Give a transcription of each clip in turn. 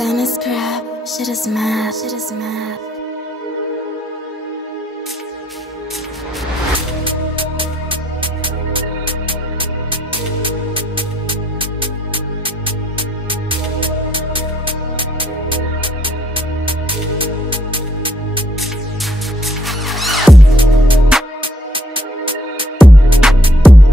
Dennis crap, shit is mad, shit is mad.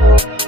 Carol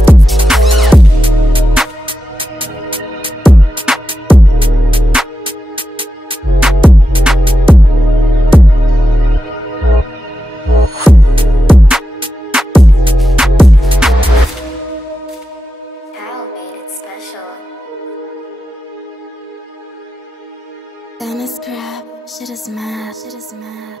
Dennis crap, shit is mad, shit is mad.